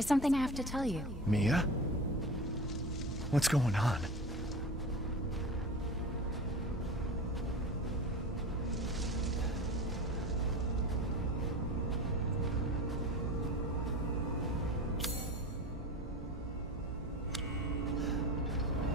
There's something I have to tell you. Mia? What's going on?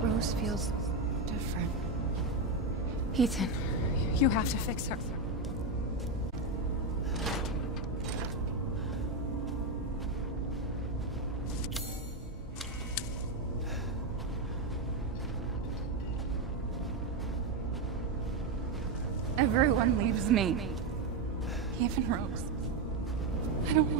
Rose feels different. Ethan,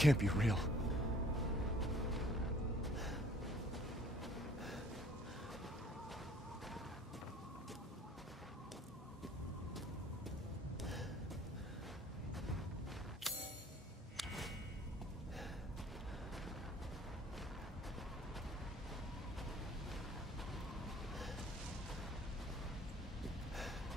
can't be real.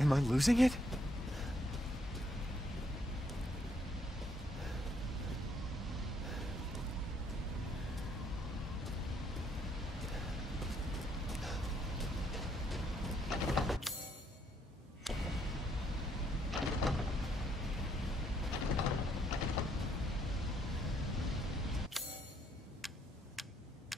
Am I losing it?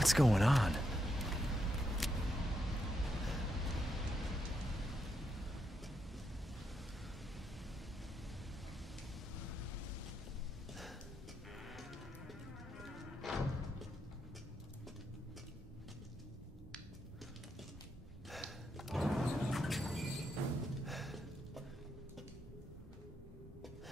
What's going on?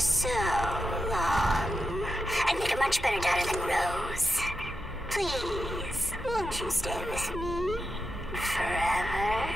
So long. I'd make a much better daughter than Rose. Please, won't you stay with me forever?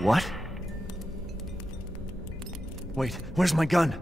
What? Wait, where's my gun?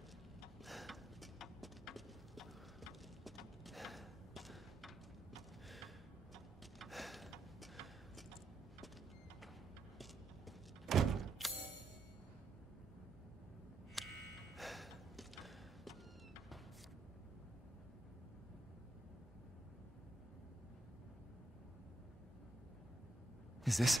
Is this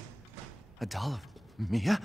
a doll of Mia?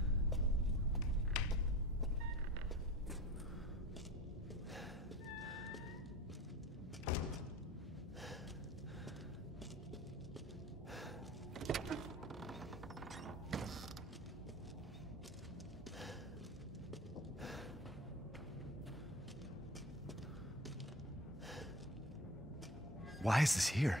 Why is this here?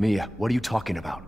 Mia, what are you talking about?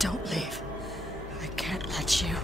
Don't leave. I can't let you.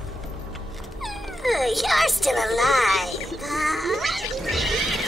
Uh, You're still alive, huh?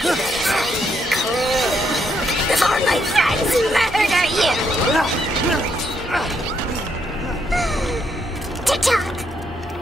You better find me a clue before my friends murder you! TikTok!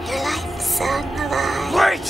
Your life song alive. Wait!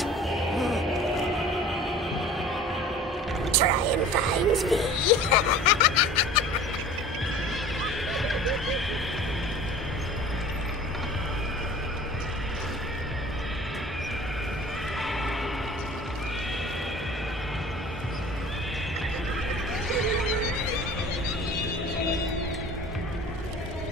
Try and find me.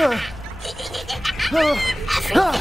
Everything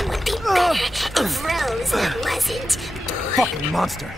would be better if Rose wasn't born. Fucking monster.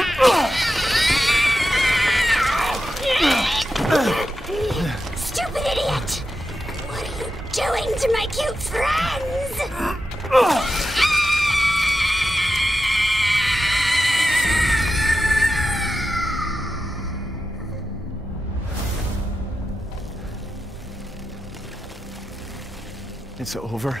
It's over.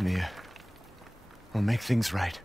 Mia, we'll make things right.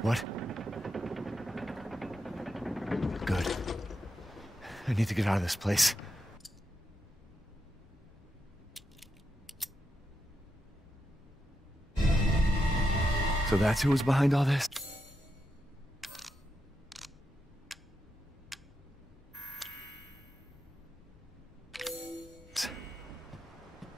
What? Good. I need to get out of this place. So that's who was behind all this?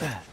Yeah.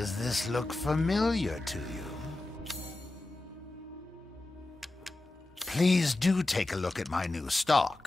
Does this look familiar to you? Please do take a look at my new stock.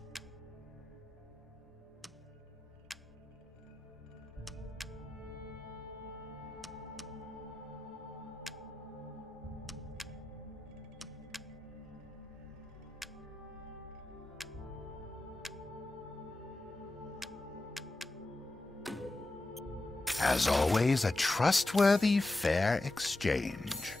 As always, a trustworthy, fair exchange.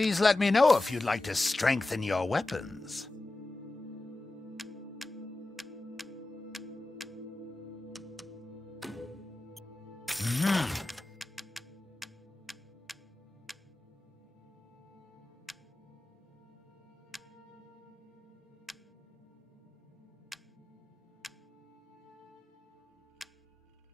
Please let me know if you'd like to strengthen your weapons.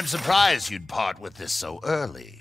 I'm surprised you'd part with this so early.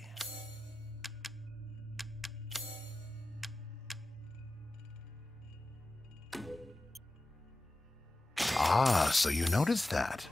Ah, so you noticed that.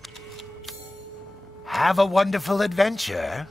Have a wonderful adventure.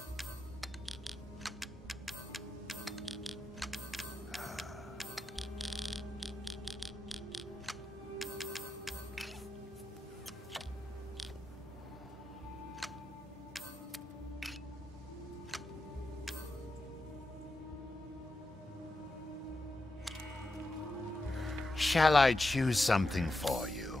Shall I choose something for you?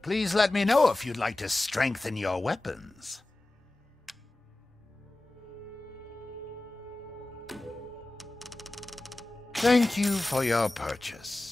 Please let me know if you'd like to strengthen your weapons. Thank you for your purchase.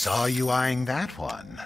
Saw you eyeing that one.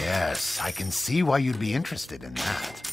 Yes, I can see why you'd be interested in that.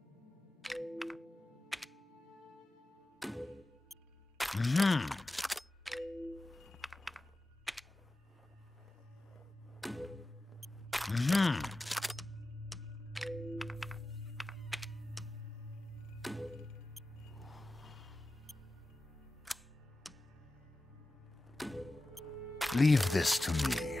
This to me.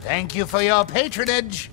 Thank you for your patronage.